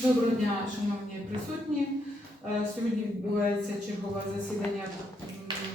Доброго дня, шановні присутні. Е, Сьогодні відбувається чергове засідання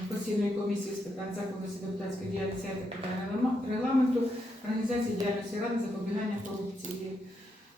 постійної комісії з питань законності депутатської діяльності та регламенту- регламенту, організації діяльності ради запобігання корупції.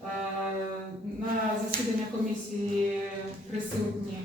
Е, На засідання комісії присутні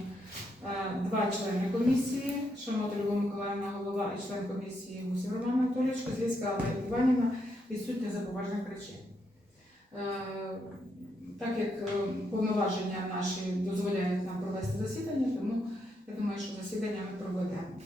е, два члени комісії, Шамота Любов Миколаївна голова і член комісії Гусів Роман Анатолійович, Козлівська Іванівна, відсутня за поважних причин. Так як е, повноваження наші дозволяють нам провести засідання, тому я думаю, що засідання ми проведемо.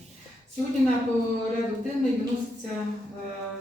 Сьогодні на порядок денний виносяться е,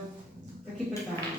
такі питання.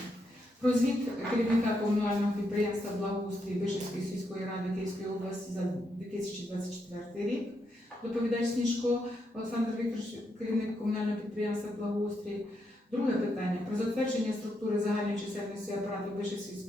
Про звіт керівника комунального підприємства Благоустрій Бишівської сільської ради Київської області за 2024 рік. Доповідач Сніжко Олександр Вікторович, керівник комунального підприємства Благоустрій. Друге питання про затвердження структури загальної чисельності апарату Бишівської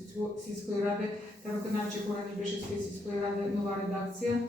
сільської ради та виконавчих органів Бишівської сільської ради нова редакція.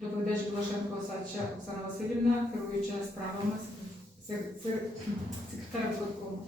Доповідач Білошенко Осадча Оксана Васильівна, керуюча справами сек- сек- секретар виконкому.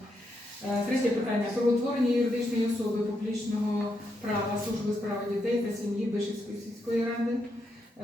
Е, Третє питання про утворення юридичної особи публічного права служби справи дітей та сім'ї Бишівської сільської ради.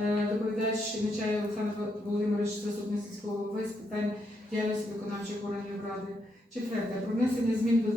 Е, Доповідач Нечай Олександр Володимирович, заступник сільського голови з питань діяльності виконавчих органів ради. Четверте. Про внесення змін до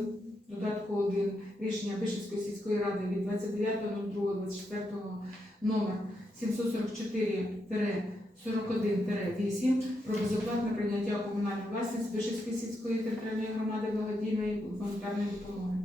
додатку 1 рішення Бишівської сільської ради від 29.02.24 номер 744-41-8 про безоплатне прийняття у комунальну власність Бишівської сільської територіальної громади благодійної гуманітарної допомоги.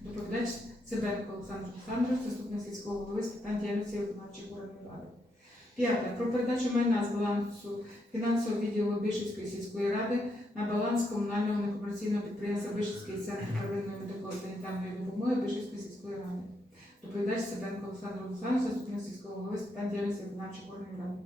Доповідач Цибенко Олександр Олександрович, заступник сільського голови з питань діяльності виконавчих органів. П'яте. Про передачу майна з балансу фінансового відділу Бишівської сільської ради на баланс комунального некомерційного підприємства Бишівський центр первинної медико-санітарної допомоги Бишівської сільської ради. Доповідач Себенко Олександр Олександрович, заступник сільського голови з питань діяльності виконавчих органів ради.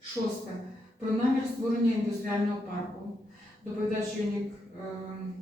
Шосте. Про намір створення індустріального парку. Доповідач Юнік ем,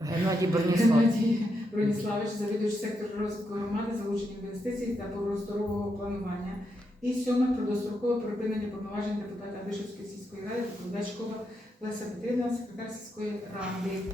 Геннадій Броніслав. Геннадій Броніславович, завідувач сектору розвитку громади, залучення інвестицій та просторового планування. І сьоме про дострокове припинення повноважень депутата Вишівської сільської ради, доповідач Кова Леся Петрівна, секретар сільської ради.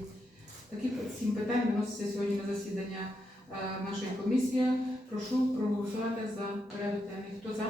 Такі сім питань виносяться сьогодні на засідання е, нашої комісії. Прошу проголосувати за денний. Хто за?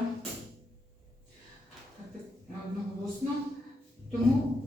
Одноголосно. Тому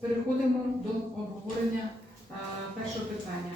переходимо до обговорення е, першого питання.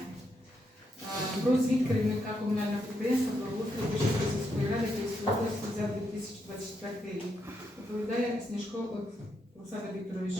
Про звіт керівника комунального підприємства благоустрою Вишівської сільської ради Київської області за 2024 рік. Доповідає Сніжко Олександр Вікторович,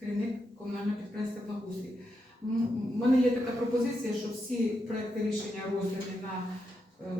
керівник комунального підприємства Благоустрій. У мене є така пропозиція, що всі проекти рішення роздані на е,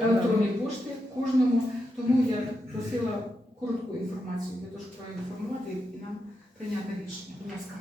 електронні пошти кожному, тому я просила коротку інформацію для того, щоб проінформувати і нам прийняти рішення. Будь ласка.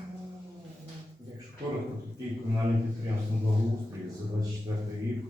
Коротко, то тоді комунальне підприємство благоустрій за 24 рік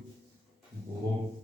було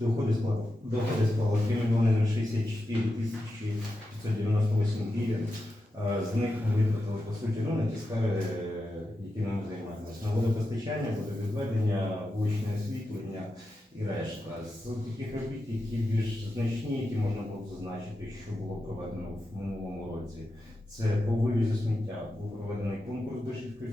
доходи склали, доходи склали 2 мільйони 64 тисячі 598 гривень. Е, З них ми витратили, по суті, ну, на ті сфери, е, якими ми займаємося. На водопостачання, водовідведення, вуличне освітлення і решта. З таких робіт, які більш значні, які можна було зазначити, що було проведено в минулому році. Це по вивізу сміття. Був проведений конкурс Бишівської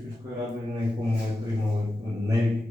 сільської ради, на якому ми отримали не е,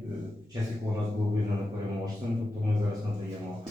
в час якого нас було визнано переможцем. Тобто ми зараз надаємо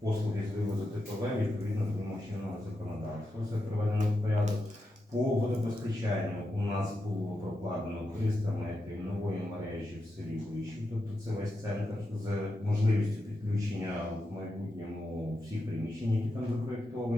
послуги з вивозу ТПВ відповідно до вимог законодавства. Це приведено в порядок. По водопостачанню у нас було прокладено 300 метрів нової мережі в селі Вишів. Тобто це весь центр з можливістю підключення в майбутньому всіх приміщень, які там запроєктовані.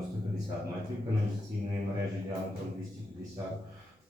Було 150 метрів каналізаційної мережі діаметром 250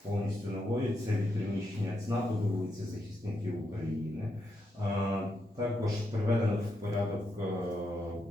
повністю нової. Це від приміщення ЦНАПу до вулиці Захисників України. Е, Також приведено в порядок е,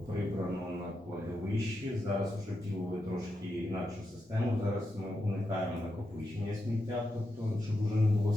прибрано на кладовищі. Зараз вже втілили трошки інакшу систему. Зараз ми уникаємо накопичення сміття, тобто, щоб вже не було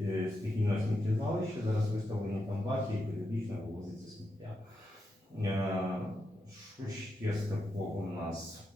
е, стихійного сміттєзвалища. Зараз виставлені там баки і періодично вивозиться сміття. Що ще з такого у нас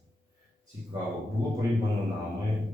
цікаво? Було придбано нами е,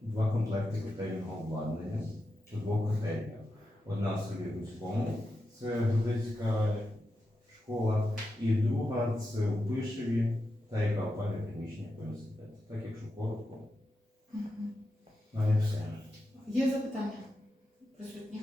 два комплекти котельного обладнання у двох котельнях. Одна в селі Руському, це Гудецька школа, і друга це у Пишеві, та яка опалює приміщення університету. Так, якщо коротко. Навіть все. Є запитання присутніх?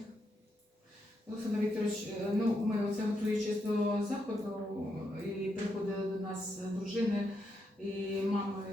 Олександр Вікторович, е, ну ми оце готуючись до заходу, і приходили до нас дружини і мами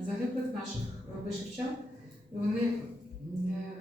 загиблих наших вишивчан, і вони е,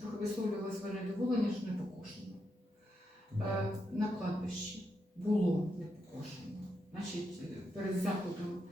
трохи висловлювали своє невдоволення, що не покошено. Е, На кладбищі було не покошено. Значить, перед заходом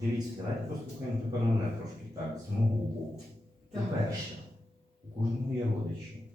Дивіться, давайте послухаємо тепер мене трошки так, з мого боку. По-перше, у кожного є родичі.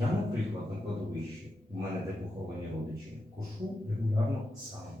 Я, наприклад, на кладовищі, у мене де поховані родичі, кошу регулярно сам.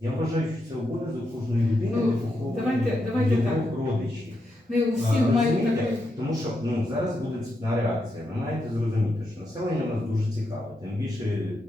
Я вважаю, що це обов'язок кожної людини, Ну, де поховані давайте- давайте так. родичі. не у всіх мають таке. Тому що ну, зараз буде цепна реакція. Ви маєте зрозуміти, що населення у нас дуже цікаве. Тим більше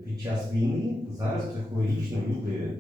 під час війни зараз психологічно люди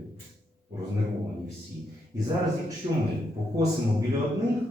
рознервовані всі. І зараз, якщо ми покосимо біля одних,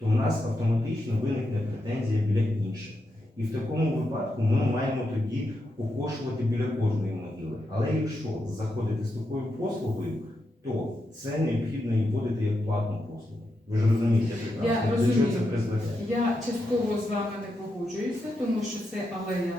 то в нас автоматично виникне претензія біля інших. І в такому випадку ми маємо тоді покошувати біля кожної могили. Але якщо заходити з такою послугою, то це необхідно і вводити як платну послугу. Ви ж розумієте, прекрасно, Я до чого це призведе. Я частково з вами не погоджуюся, тому що це алея,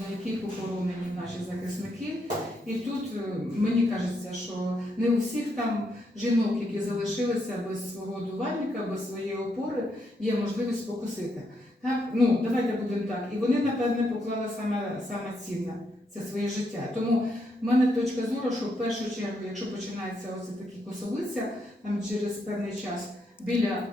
на якій похоронені наші захисники. І тут е, мені кажеться, що не у всіх там жінок, які залишилися без свого годувальника, без своєї опори, є можливість покусити. Так, ну давайте будемо так. І вони, напевне, поклали саме, саме цінне це своє життя. Тому в мене точка зору, що в першу чергу, якщо починається оце такі косовиця, там через певний час біля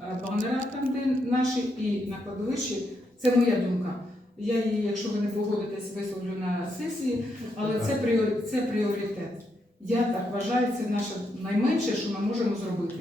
е, банера, там де наші, і на кладовищі, це моя думка. Я її, якщо ви не погодитесь, висловлю на сесії, але це, пріор... це пріоритет. Я так вважаю, це наше найменше, що ми можемо зробити.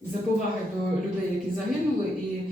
За поваги до людей, які загинули, і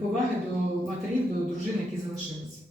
поваги до матерів, до дружин, які залишилися.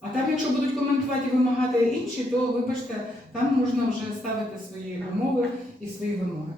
А там, якщо будуть коментувати і вимагати інші, то вибачте, там можна вже ставити свої умови і свої вимоги.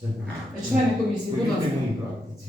Це Члени комісії, будь ласка. моїй практиці.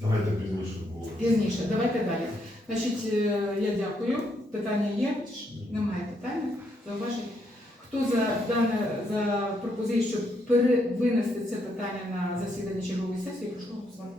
Давайте пізніше було. Пізніше, давайте далі. Значить, е, я дякую. Питання є? Немає питань. Зауважень. Хто за дане за пропозицію, щоб перевинести це питання на засідання чергової сесії, прошу голосувати.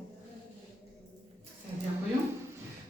Дякую.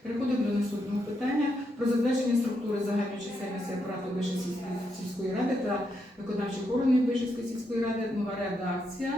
Переходимо до наступного питання про затвердження структури загальної чисельності апарату Вишівської сільської ради та виконавчих органів Вишівської сільської ради. Нова редакція.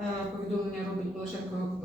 Е, Повідомлення робить Балашенко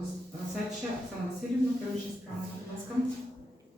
Сача Оксана Васильівна, керуюча справами. Будь ласка.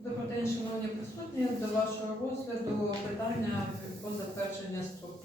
Добрий день, шановні присутні. До вашого розгляду питання про затвердження структури.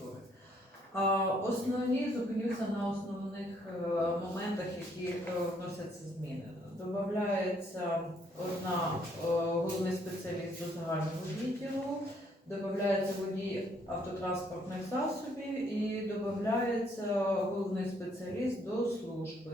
Основні зупинюся на основних е, моментах, які е, вносяться зміни. Додається одна е, головний спеціаліст до загального відділу, додається водій автотранспортних засобів і додається головний спеціаліст до служби.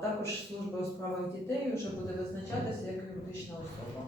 Також служба у справах дітей вже буде визначатися як юридична особа.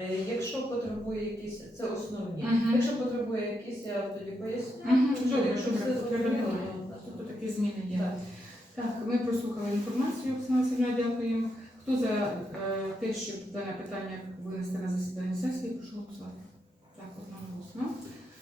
Е, Якщо потребує якісь, це основні. Мгм. Якщо потребує якісь, я тоді поясню. Мгм, Якщо- добре, Якщо все зрозуміло. Тобто такі зміни є. Так. Так, ми прослухали інформацію, Оксана Васильівна, дякуємо. Хто за е, те, щоб дане питання винести на засідання сесії, прошу голосувати. Так, одноголосно.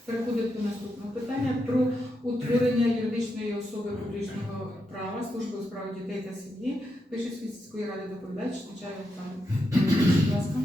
Переходимо до наступного питання про утворення юридичної особи публічного права служби у справах дітей та сім'ї Пишівської сільської ради доповідач начальник там. Будь ласка.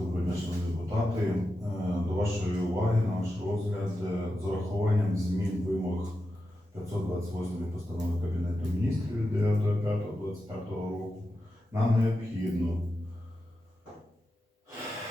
Доброго дня, шановні депутати. Е, До вашої уваги на ваш розгляд е, з урахуванням змін вимог 528 постанови Кабінету міністрів від 9.5.25 року нам необхідно.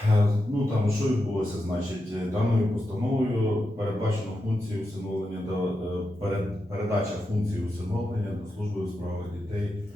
е, Ну там що відбулося, значить, даною постановою передбачено функцію усиновлення передача функції усиновлення до служби у справах дітей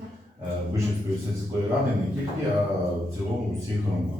Вишівської сільської ради не тільки, а в цілому всіх громад.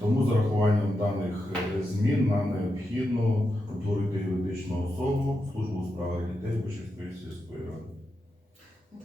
Тому з урахуванням даних е, змін нам необхідно утворити юридичну особу службу у справах дітей Вишівської сільської ради.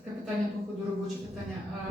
Таке питання по ходу робоче питання. А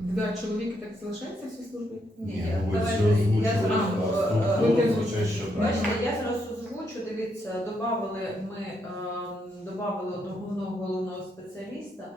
два чоловіки так залишаються в цій службі? Ні, ну, я, ви це озвучили, я зразу, так, е, Ви що. Бачите, я зразу озвучу, дивіться, додавали ми ем, додавали одного головного головного спеціаліста.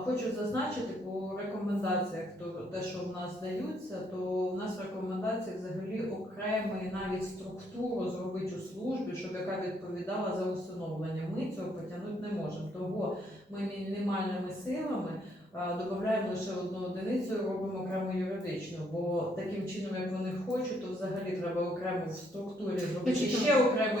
Хочу зазначити по рекомендаціях, то те, що в нас даються, то в нас в взагалі окремий навіть структуру зробити у службі, щоб яка відповідала за установлення. Ми цього потягнути не можемо. Того ми мінімальними силами додаємо лише одну одиницю, робимо окремо юридичну, бо таким чином, як вони хочуть, то взагалі треба окремо в структурі зробити ще окремо,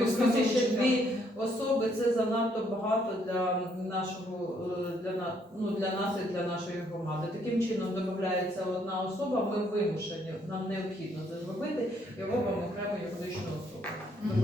і ще дві особи. Це занадто багато для нашого е, для ну для нас і для нашої громади. Таким чином додається одна особа. Ми вимушені, нам необхідно це зробити і робимо окремо юридичну особу.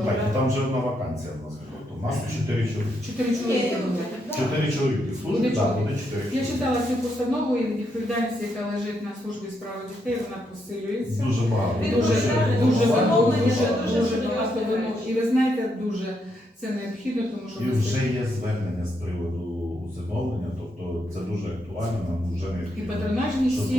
Так, там вже одна вакансія в нас. У нас чотири чоловіки. Чотири буде. Чотири чоловіки. в Службі, Буде так, чоловік. буде чотири Я читала цю постанову і відповідальність, яка лежить на службі справи дітей, вона посилюється. Дуже багато. Він Дуже, дуже дуже багато, дуже, дуже дуже багато вимог. І ви знаєте, дуже це необхідно, тому що І ми вже є звернення з приводу усиновлення, тобто це дуже актуально, нам вже не і патронажні щоб вони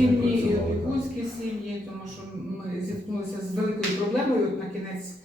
сім'ї, і працювали, так. опікунські сім'ї, тому що ми зіткнулися з великою проблемою от на кінець.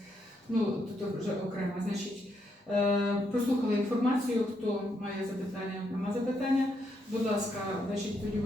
Ну тут вже окремо. Значить, прослухали інформацію. Хто має запитання, нема запитання. Будь ласка, значить, тоді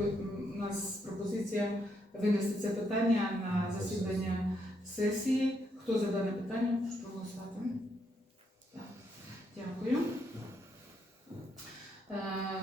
у нас пропозиція винести це питання на засідання сесії. Хто за дане питання? Прошу проголосувати. Так, Дякую. Е,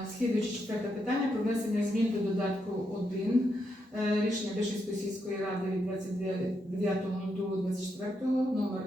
Слідуюче четверте питання про внесення змін до додатку 1 е, рішення Бишівської сільської ради від 29.02.24 номер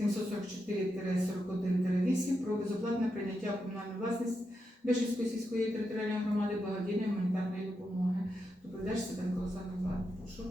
744-41-8 про безоплатне прийняття у комунальну власність Бишівської сільської територіальної громади благодійної гуманітарної допомоги. Доповідач Сиденко Олександр Влад. Прошу.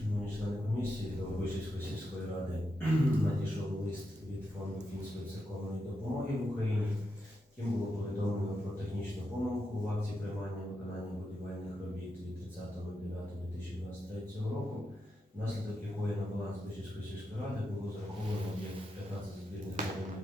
Шановні члени комісії до Вишівської сільської ради надійшов лист від фонду фінської церковної допомоги в Україні, яким було повідомлено про технічну помилку в акті приймання виконання будівельних робіт від 30.09.2023 року, внаслідок якої на баланс Вишівської сільської ради було зараховано об'єкт 15 збірних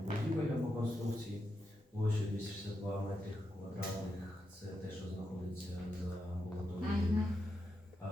будівель або конструкцій площею 262 метрів квадратних. Це те, що знаходиться за амбулаторією а,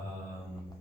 м,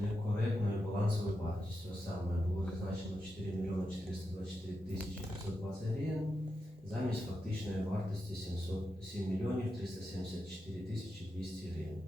некоректною балансовою вартістю. А саме було зазначено 4 мільйони 424 тисячі 520 гривень, замість фактичної вартості 700, 7 мільйонів 374 тисячі 200 гривень.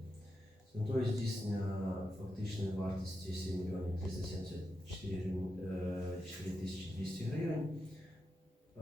З метою здійснення фактичної вартості 7 мільйонів 374 гривень, е, 4 тисячі 200 гривень е,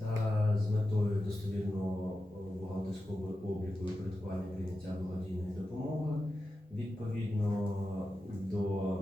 та з метою достовірного е, бухгалтерського обліку і порядкування прийняття благодійної допомоги відповідно до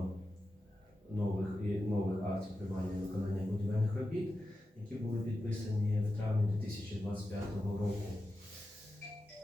нових і нових актів приймання і виконання будівельних робіт, які були підписані в травні 2025 року.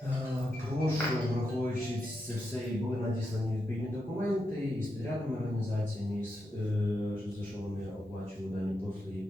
Е, Прошу, враховуючи це все, і були надіслані відповідні документи із підрядними організаціями, е, за що вони оплачували дані послуги,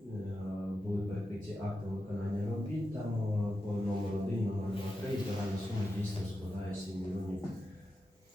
е, були перекриті актом виконання робіт там по номер 1, номер 2, 3, і загальна сума дійсно складає 7 мільйонів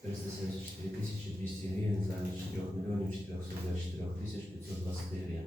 374 тисячі 200 гривень замість 4 мільйонів 424 тисяч 520 гривень.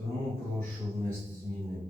Тому прошу внести зміни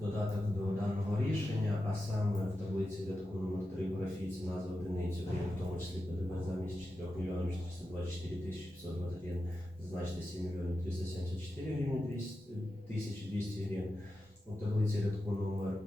додаток до даного рішення, а саме в таблиці рядку номер 3 в графі ціна за одиницю, гривень, в тому числі ПДВ замість 4 мільйонів 424 тисячі 520 гривень, зазначте 7 мільйонів 374 гривень 200 тисячі 200 гривень. У таблиці рядку номер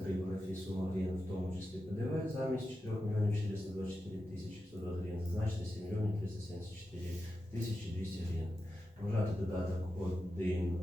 3 в графі сума гривень, в тому числі ПДВ замість 4 мільйонів 424 тисячі 520 гривень, зазначте 7 мільйонів 374 тисячі 200 гривень. Вважати додаток 1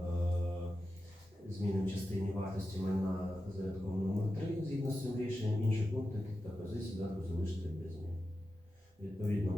зміни в частині вартості майна за рядком номер 3 згідно з цим рішенням, інші пункти та позиції додатку залишити без змін. Відповідно,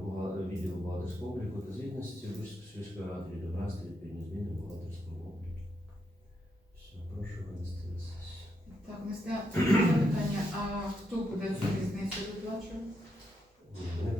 відділу бухгалтерського обліку та звітності Вишської сільської ради відобразити відповідні зміни в бухгалтерському обліку. Все, прошу винести на сесію. Так, не запитання. А хто буде цю різницю виплачувати? Ні, не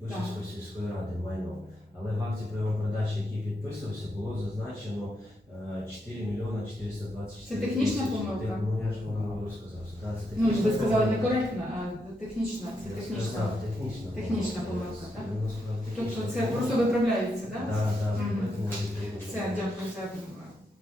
Вишівської сільської ради майно. Але в акті прийому передачі, який підписувався, було зазначено е, 4 мільйона 424 Це технічна тисячі. помилка? Ну я ж вам розказав. да, це Ну, технічна ви сказали не помилка. коректно, а технічна. Це Я технічна. сказав, технічна Технічна помилка, так? Я сказав, технічна Тобто це помилка. просто виправляється, так? Да, да, Мгм. поэтому відповідно. Все, дякую за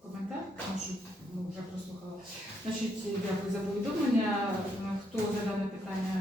коментар, тому що ну, вже прослухала. Значить, дякую за повідомлення. Хто за дане питання,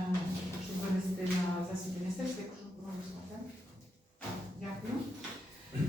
щоб винести на засідання сесії, прошу проголосувати. Дякую.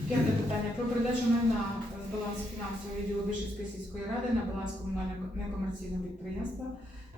П'яте питання про передачу майна з балансу фінансового відділу Вишівської сільської ради на баланс комунального некомерційного підприємства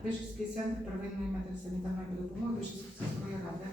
Вишівський центр первинної медико-санітарної допомоги Вишівської сільської ради.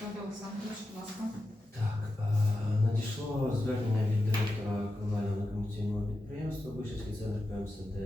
Пане Олександрович, будь ласка. Так, е, надійшло звернення від директора комунального некомерційного підприємства Вишівський центр ПМСД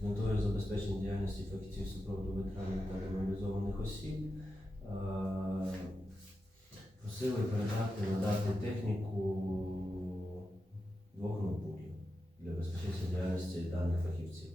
з метою забезпечення діяльності фахівців супроводу ветеранів та демобілізованих осіб. Просили передати, надати техніку двох ноутбуків для безпечності діяльності даних фахівців.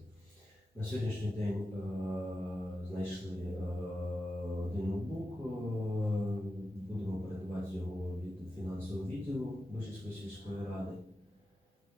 На сьогоднішній день е, знайшли е, один ноутбук, е, будемо передавати його від фінансового відділу Вишівської сільської ради.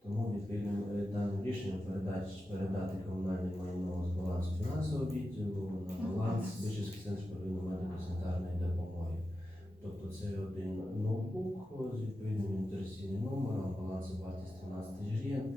Тому відповідним е, даним рішенням передати, передати комунальне майно з балансу фінансового відділу на баланс Вишівський центр первинної медико-санітарної допомоги. Тобто це один ноутбук з відповідним інтересійним номером, балансу вартість 13 тисяч гривень.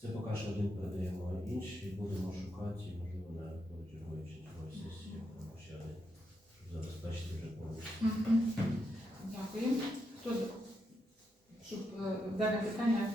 Це поки що один передаємо, інші будемо шукати, можливо, на чергуючій черговій сесії або ще один, щоб забезпечити вже повністю. Дякую. Хто щоб е, дане питання,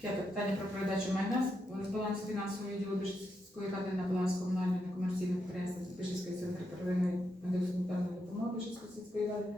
п'яте питання про передачу майна з- балансу фінансового відділу Бишівської ради на баланс комунального некомерційного підприємства Бишівський центр первинної медико-санітарної допомоги Бишівської сільської ради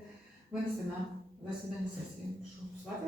винести на засідання сесії. Прошу голосувати.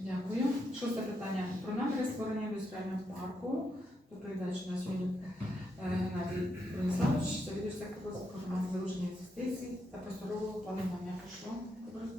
Дякую. Шосте питання про наміри створення індустріального парку. Доповідач у нас сьогодні е, Геннадій Брониславович, завідувач сектору програми залучення інвестицій та просторового планування. Прошу.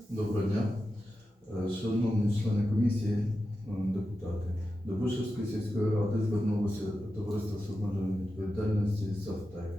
Доброго дня. Е, Шановні члени комісії, депутати. До Бушевської сільської ради звернулося товариство з обмеженою відповідальності «Савтек»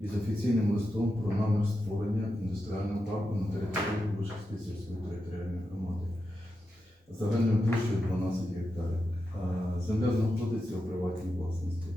із офіційним листом про намір створення індустріального парку на території Бушевської сільської територіальної громади загальною площею 12 гектарів. Земля знаходиться у приватній власності.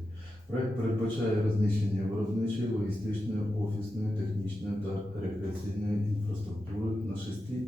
Проект передбачає розміщення виробничої, логістичної, офісної, технічної та рекреаційної інфраструктури на шести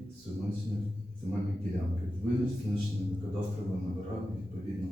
земельних ділянках з визначеними кадастровими номерами відповідно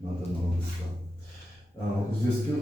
наданого листа. Е, У зв'язку,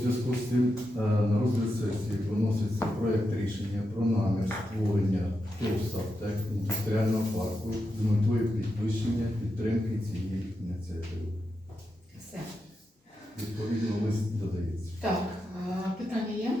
зв'язку з цим е, на розгляд сесії виноситься проект рішення про намір створення ТОВ «Савтек» індустріального парку з метою підвищення підтримки цієї ініціативи. Все. Відповідно, лист додається. Так, е, питання є?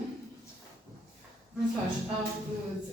Брониславович, а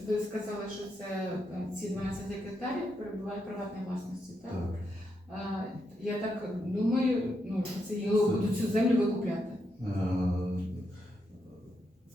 ви сказали, що це ці 12 гектарів перебувають в приватній власності, так? Так. Я так думаю, ну, що це його будуть цю землю викупляти. Е,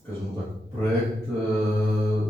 скажімо так, проєкт, е,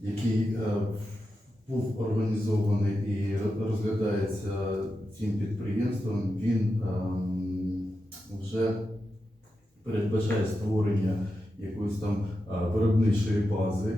який е, був організований і розглядається цим підприємством, він ем, вже передбачає створення якоїсь там виробничої бази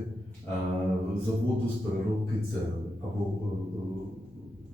заводу з переробки цегли або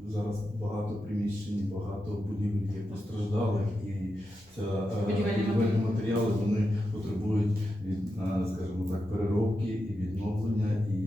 зараз багато приміщень, багато будівель є постраждалих і ця е, Будівельні матеріали вони потребують від, е, скажімо так, переробки і відновлення і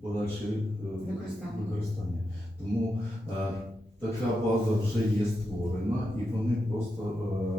подальшої е, Використання. використання. Тому е, така база вже є створена, і вони просто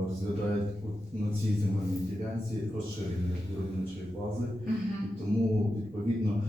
розглядають на цій земельній ділянці розширення виробничої бази. Мгм. І Тому відповідно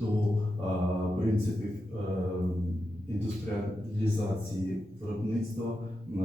до принципів індустріалізації виробництва е,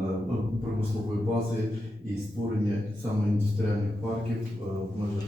промислової бази і створення саме індустріальних парків е, в межах,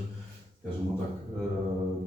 скажімо так, е,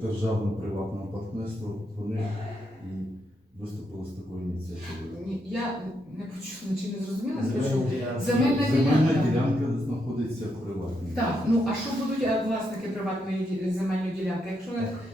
державно-приватного партнерства, вони і виступили з такою ініціативою. Ні, Я не почула чи не зрозуміла, скажу. Земельні. Земельна Земельна ділянка. ділянка знаходиться в приватній. Так, ну а що будуть е, власники приватної ді- земельної ділянки? Якщо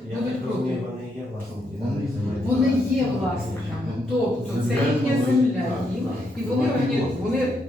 Я Будуть так розумію, проти. вони є власники. Вони є власниками, тобто це їхня земля, їм, і вони органі- вони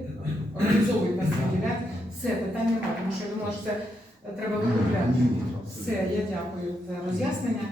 організовують на свій ділянки. Все, питань немає, тому що я думала, що це е, треба ні, Все, я дякую за роз'яснення.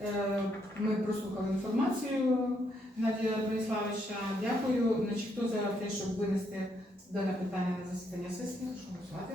Е, Ми прослухали інформацію Надія Бориславовича. Дякую. Значить, хто за те, щоб винести дане питання на засідання сесії? Прошу голосувати.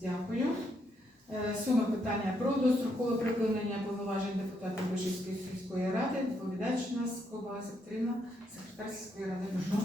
Дякую. Е, Сьоме питання про дострокове припинення повноважень депутата Бишівської сільської ради. Доповідач у нас Ковала Септрина, секретар сільської ради. Прошу.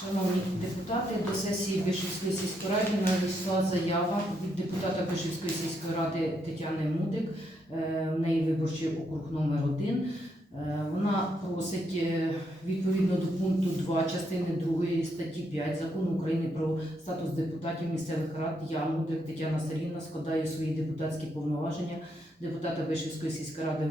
Шановні депутати, до сесії Бишівської сільської ради надійшла заява від депутата Бишівської сільської ради Тетяни Мудик. Е, В неї виборчий округ номер один. Е, Вона просить е, відповідно до пункту 2 частини 2 статті 5 закону України про статус депутатів місцевих рад. Я, Мудрик Тетяна Сергійовна, складаю свої депутатські повноваження депутата Вишівської сільської ради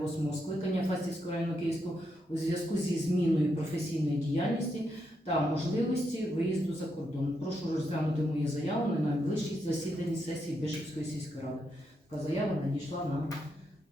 8 скликання Фастівського району Київського у зв'язку зі зміною професійної діяльності та можливості виїзду за кордон. Прошу розглянути мою заяву на найближчій засіданні сесії Бишівської сільської ради. Така заява надійшла нам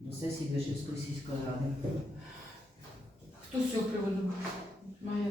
до сесії Бишівської сільської ради. Хто з цього приводу має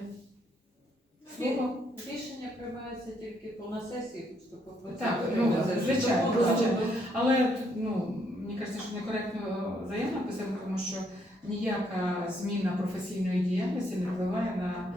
слово? Рішення приймається тільки по на сесії вступити. Так, ну, звичайно, звичайно. Але ну, мені кажеться, що некоректно заяву написано, тому що ніяка зміна професійної діяльності не впливає на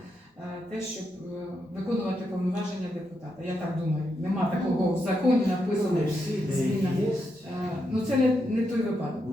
те, щоб е, виконувати повноваження депутата. Я так думаю. Нема такого в законі написано. Є. Е, Ну це не, не той випадок.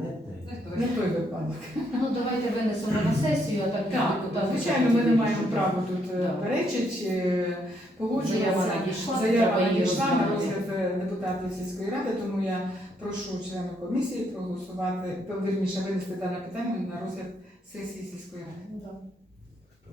Не той випадок. Ну давайте винесемо на сесію, а так Так, звичайно, ми не маємо права тут е, перечити, е, Заява погоджуватися. надійшла, Заява надійшла на розгляд е, депутатів сільської ради, тому я прошу членів комісії проголосувати, то, вірніше винести дане питання на розгляд сесії сільської ради.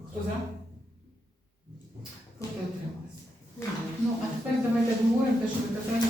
Хто за? Проти отрималися. Ну, а тепер давайте обговоримо те, що ви казали.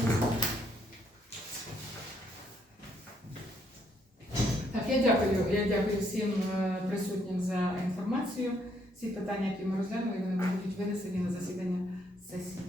Так, я дякую. Я дякую всім е, присутнім за інформацію. Всі питання, які ми розглянули, вони будуть винесені на засідання сесії.